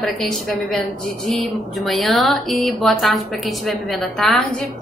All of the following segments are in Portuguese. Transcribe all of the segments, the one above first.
Para quem estiver me vendo de, dia, de manhã e boa tarde para quem estiver me vendo à tarde.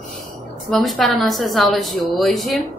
Vamos para nossas aulas de hoje.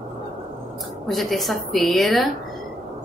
Hoje é terça-feira.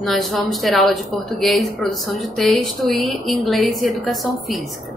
Nós vamos ter aula de português, produção de texto e inglês e educação física.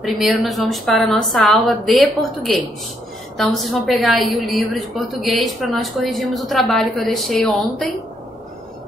Primeiro nós vamos para a nossa aula de português. Então vocês vão pegar aí o livro de português para nós corrigirmos o trabalho que eu deixei ontem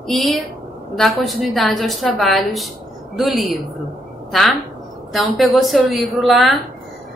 e dar continuidade aos trabalhos do livro, tá? Então, pegou seu livro lá,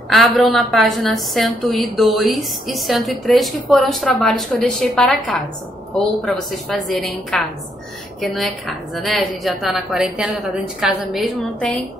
abram na página 102 e 103, que foram os trabalhos que eu deixei para casa, ou para vocês fazerem em casa, que não é casa, né? A gente já tá na quarentena, já tá dentro de casa mesmo, não tem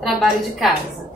trabalho de casa.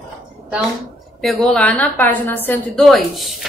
Então, pegou lá na página 102,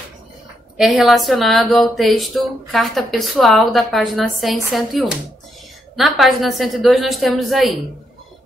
é relacionado ao texto Carta Pessoal da página 100 e 101. Na página 102 nós temos aí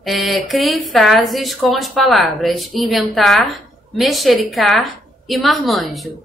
é, crie frases com as palavras inventar, mexericar e marmanjo.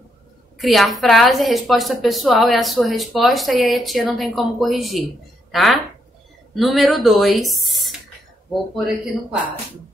Criar frase, resposta pessoal é a sua resposta e aí a tia não tem como corrigir, tá? Número 2, vou pôr aqui no quadro.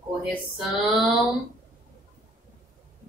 Correção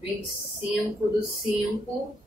25 do 5,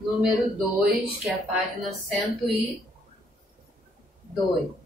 número 2, que é a página 102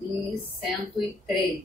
e 103.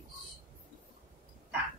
Tá.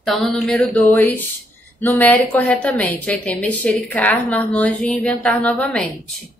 Então, no número 2, numere corretamente. Aí tem mexericar, marmanjo e inventar novamente.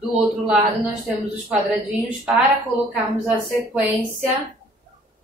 Do outro lado, nós temos os quadradinhos para colocarmos a sequência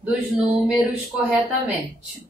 dos números corretamente.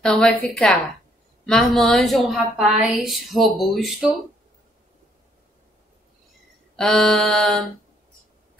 Então, vai ficar marmanjo, um rapaz robusto.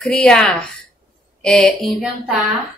Criar é inventar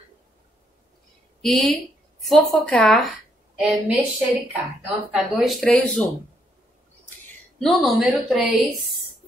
e fofocar é mexericar. Então vai ficar 2, 3, 1. No número 3,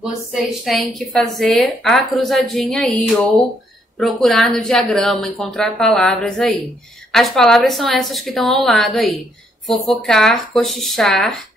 vocês têm que fazer a cruzadinha aí ou procurar no diagrama, encontrar palavras aí. As palavras são essas que estão ao lado aí: fofocar, cochichar,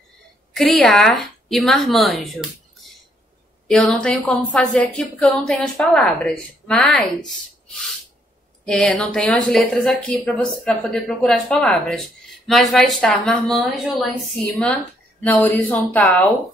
criar e marmanjo. Eu não tenho como fazer aqui porque eu não tenho as palavras, mas é, não tenho as letras aqui para você para poder procurar as palavras. Mas vai estar marmanjo lá em cima, na horizontal,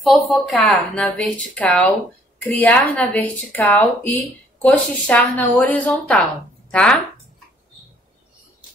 fofocar na vertical, criar na vertical e cochichar na horizontal, tá?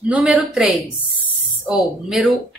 Número 3, ou número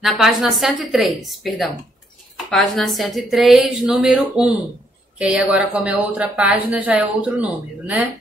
na página 103, perdão página 103, número 1. Que aí agora, como é outra página, já é outro número, né?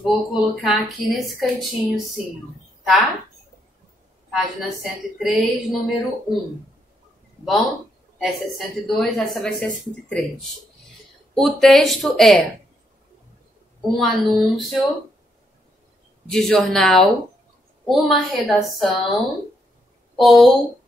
Vou colocar aqui nesse cantinho, sim, tá? Página 103, número 1. Bom? Essa é 102, essa vai ser 103. O texto é um anúncio de jornal, uma redação ou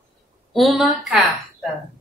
uma carta carta.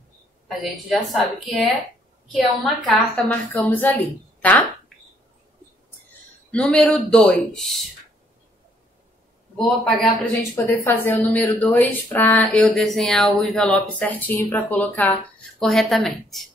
A gente já sabe que é que é uma carta, marcamos ali, tá? Número 2. Vou apagar para a gente poder fazer o número 2 para eu desenhar o envelope certinho para colocar corretamente.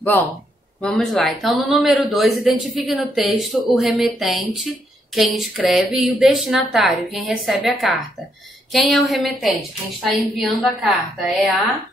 Bom, vamos lá. Então, no número 2, identifique no texto o remetente, quem escreve, e o destinatário, quem recebe a carta. Quem é o remetente? Quem está enviando a carta é a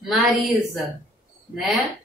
Marisa, né?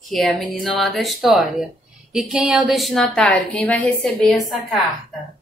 Que é a menina lá da história. E quem é o destinatário? Quem vai receber essa carta?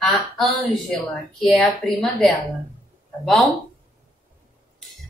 A Ângela, que é a prima dela, tá bom?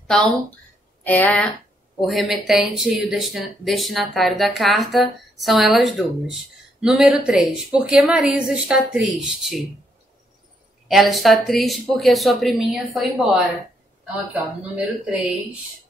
Então, é o remetente e o destinatário da carta são elas duas. Número 3. Por que Marisa está triste? Ela está triste porque a sua priminha foi embora. Então, aqui, ó, número 3.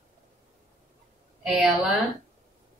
Ela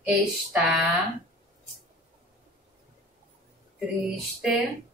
está triste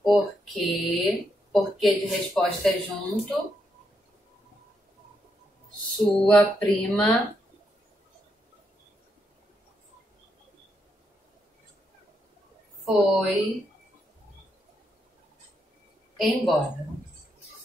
porque, porque de resposta é junto, sua prima foi embora.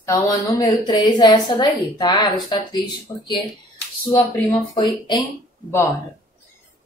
Então, a número 3 é essa daí, tá? Ela está triste porque sua prima foi embora.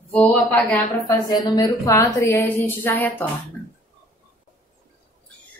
Vou apagar para fazer a número 4 e aí a gente já retorna.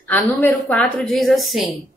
A número 4 diz assim: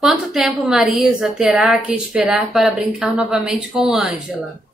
Quanto tempo Marisa terá que esperar para brincar novamente com Ângela?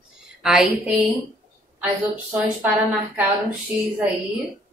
Aí tem as opções para marcar um X aí.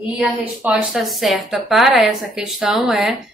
E a resposta certa para essa questão é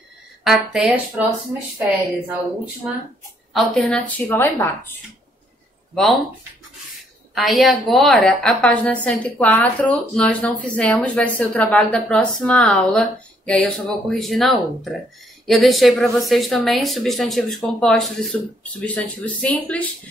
até as próximas férias, a última alternativa lá embaixo. Bom? Aí agora, a página 104, nós não fizemos, vai ser o trabalho da próxima aula, e aí eu só vou corrigir na outra. Eu deixei para vocês também substantivos compostos e substantivos simples,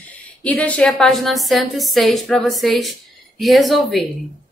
e deixei a página 106 para vocês resolverem.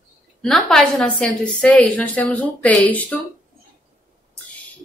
Na página 106, nós temos um texto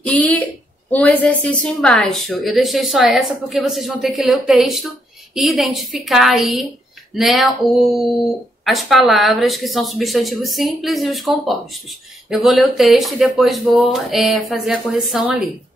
e um exercício embaixo. Eu deixei só essa porque vocês vão ter que ler o texto e identificar aí, né, o, as palavras que são substantivos simples e os compostos. Eu vou ler o texto e depois vou é, fazer a correção ali.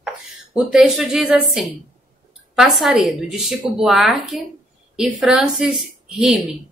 O texto diz assim: Passaredo, de Chico Buarque e Francis Rime.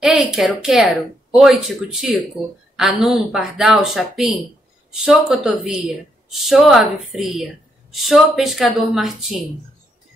Ei, quero, quero. Oi, Tico Tico. Anum, Pardal, Chapim. Chocotovia. Show ave fria, show pescador Martim,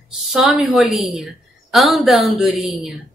some rolinha, anda andorinha,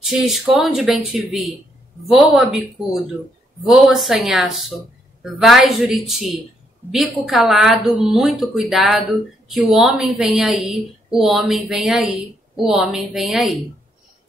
te esconde bem te vi, voa bicudo, voa sanhaço, vai juriti, bico calado, muito cuidado, que o homem vem aí, o homem vem aí, o homem vem aí.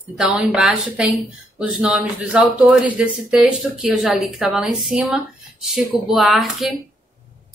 Então, embaixo tem os nomes dos autores desse texto, que eu já li que estava lá em cima, Chico Buarque,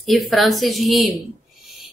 e Francis Rime.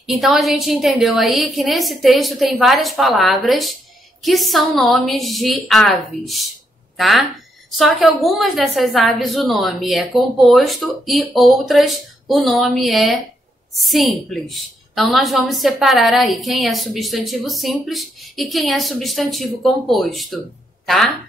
Então a gente entendeu aí que nesse texto tem várias palavras que são nomes de aves, tá? Só que algumas dessas aves o nome é composto e outras o nome é simples. Então nós vamos separar aí quem é substantivo simples e quem é substantivo composto, tá?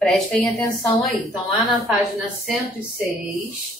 Prestem atenção aí. Então lá na página 106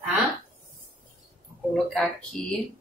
tá? Vou colocar aqui,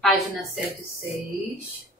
página 106.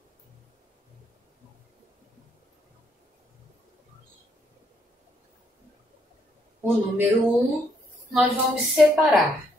O número 1, um, nós vamos separar.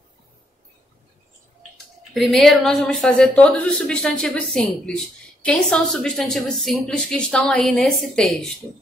Primeiro, nós vamos fazer todos os substantivos simples. Quem são os substantivos simples que estão aí nesse texto?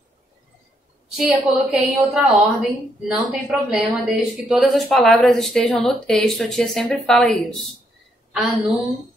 Tia, coloquei em outra ordem, não tem problema, desde que todas as palavras estejam no texto. A tia sempre fala isso. Anum,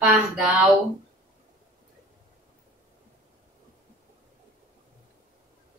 pardal,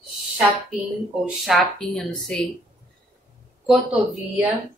chapim ou chapim, eu não sei, cotovia,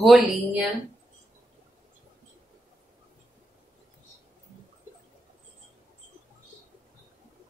rolinha,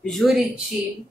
Juriti,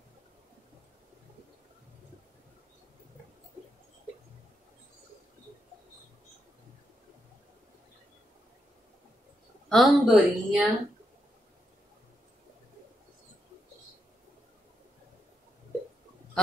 Andorinha,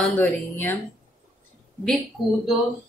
Andorinha, Bicudo,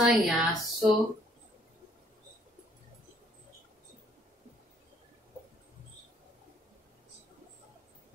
sanhaço,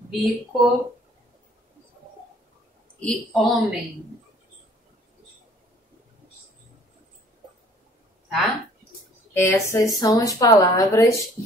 bico e homem. Tá? Essas são as palavras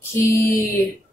que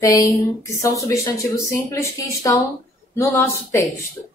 tem que são substantivos simples que estão no nosso texto.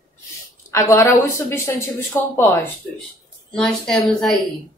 Agora os substantivos compostos nós temos aí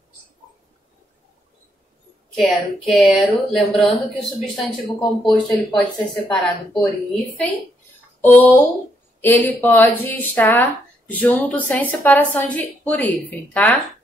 quero, quero, lembrando que o substantivo composto ele pode ser separado por hífen ou ele pode estar junto sem separação de por hífen, tá?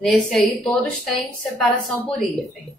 Nesse aí todos têm separação por hífen.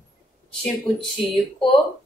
Tico tico.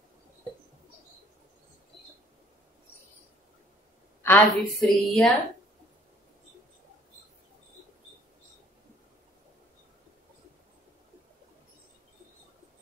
Ave fria.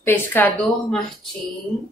Pescador Martim.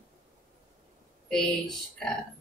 Pescador.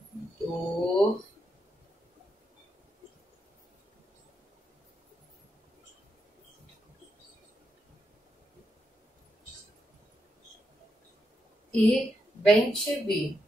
E bem te vi.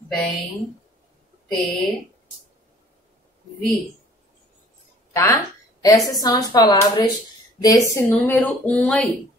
Bem te vi. Tá? Essas são as palavras desse número 1 um aí.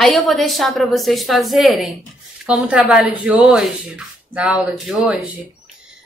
Aí eu vou deixar para vocês fazerem, como trabalho de hoje, da aula de hoje,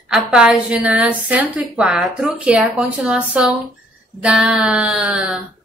a página 104, que é a continuação da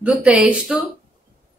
do texto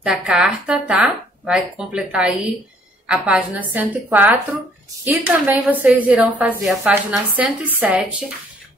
da carta, tá? Vai completar aí a página 104 e também vocês irão fazer a página 107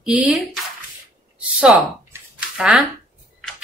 e só, tá?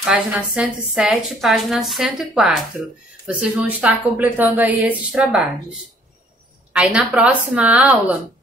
Página 107, página 104. Vocês vão estar completando aí esses trabalhos. Aí na próxima aula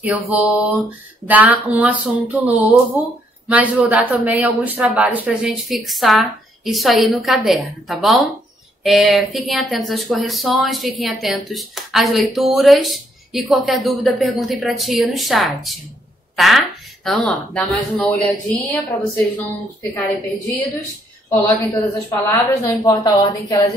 eu vou dar um assunto novo, mas vou dar também alguns trabalhos para a gente fixar isso aí no caderno, tá bom? É, fiquem atentos às correções, fiquem atentos às leituras e qualquer dúvida perguntem para a tia no chat, tá? Então, ó, dá mais uma olhadinha para vocês não ficarem perdidos. Coloquem todas as palavras, não importa a ordem que elas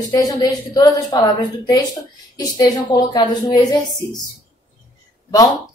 estejam, desde que todas as palavras do texto estejam colocadas no exercício. Bom,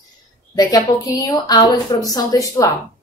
daqui a pouquinho, aula de produção textual.